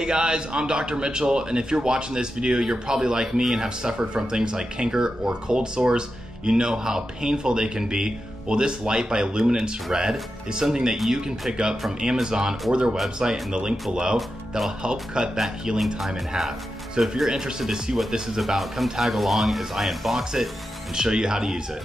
Hey guys, I'm Dr. Mitchell, and if you're watching this video, you're probably like me and have suffered from things like canker or cold sores. You know how painful they can be. Well, this light by Luminance Red is something that you can pick up from Amazon or their website in the link below that'll help cut that healing time in half. So if you're interested to see what this is about, come tag along as I unbox it and show you how to use it.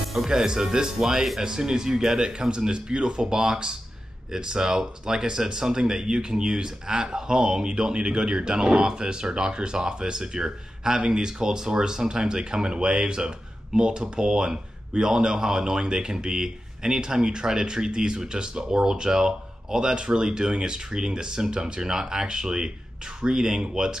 Okay, so this light, as soon as you get it, comes in this beautiful box. It's, uh, like I said, something that you can use at home. You don't need to go to your dental office or doctor's office if you're having these cold sores. Sometimes they come in waves of multiple, and we all know how annoying they can be. Anytime you try to treat these with just the oral gel, all that's really doing is treating the symptoms. You're not actually treating what's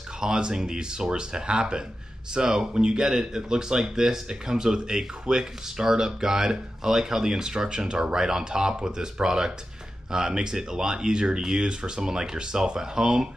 causing these sores to happen. So when you get it, it looks like this. It comes with a quick startup guide. I like how the instructions are right on top with this product. Uh, it makes it a lot easier to use for someone like yourself at home.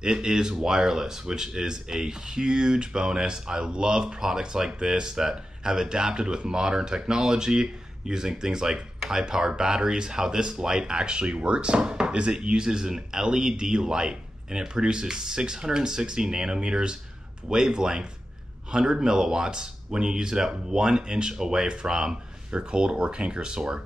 It is wireless, which is a huge bonus. I love products like this that have adapted with modern technology using things like high powered batteries. How this light actually works is it uses an LED light and it produces 660 nanometers of wavelength 100 milliwatts when you use it at one inch away from your cold or canker sore.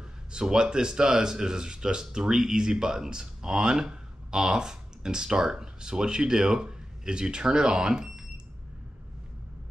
So what this does is just three easy buttons, on, off, and start. So what you do is you turn it on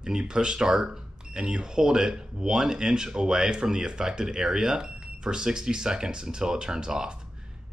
and you push start and you hold it one inch away from the affected area for 60 seconds until it turns off.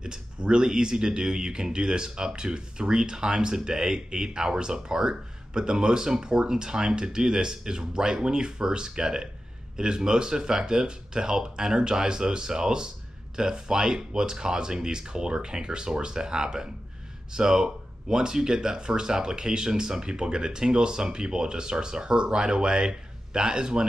It's really easy to do. You can do this up to three times a day, eight hours apart. But the most important time to do this is right when you first get it. It is most effective to help energize those cells to fight what's causing these cold or canker sores to happen. So once you get that first application, some people get a tingle, some people it just starts to hurt right away. That is when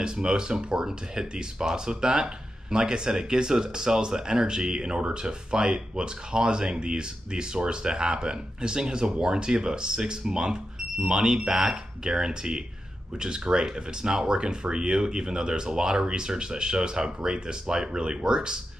it's most important to hit these spots with that. And like I said, it gives those cells the energy in order to fight what's causing these, these sores to happen. This thing has a warranty of a six month money back guarantee, which is great. If it's not working for you, even though there's a lot of research that shows how great this light really works,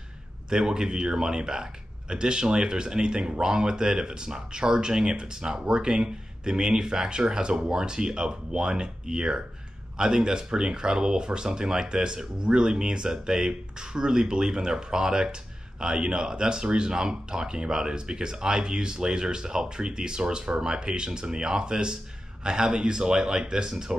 they will give you your money back. Additionally, if there's anything wrong with it, if it's not charging, if it's not working, the manufacturer has a warranty of one year. I think that's pretty incredible for something like this. It really means that they truly believe in their product. Uh, you know, that's the reason I'm talking about it is because I've used lasers to help treat these sores for my patients in the office. I haven't used a light like this until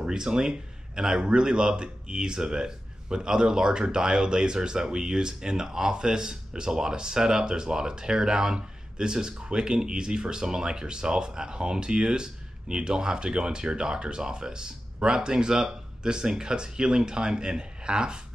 recently, and I really love the ease of it. With other larger diode lasers that we use in the office, there's a lot of setup, there's a lot of teardown. This is quick and easy for someone like yourself at home to use, and you don't have to go into your doctor's office. Wrap things up, this thing cuts healing time in half.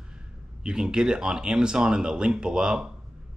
You can get it on Amazon in the link below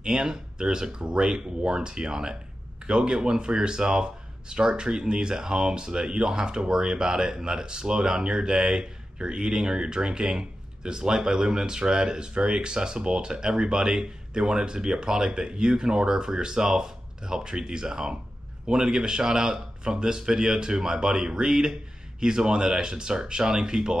and there's a great warranty on it. Go get one for yourself. Start treating these at home so that you don't have to worry about it and let it slow down your day, your eating or your drinking. This Light by Luminance Red is very accessible to everybody. They want it to be a product that you can order for yourself to help treat these at home. I wanted to give a shout out from this video to my buddy Reed. He's the one that I should start shouting people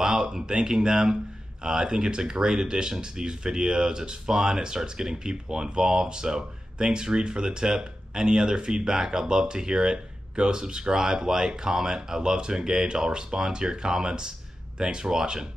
out and thanking them. Uh, I think it's a great addition to these videos. It's fun. It starts getting people involved. So thanks, Reed, for the tip. Any other feedback, I'd love to hear it. Go subscribe, like, comment. I love to engage. I'll respond to your comments. Thanks for watching.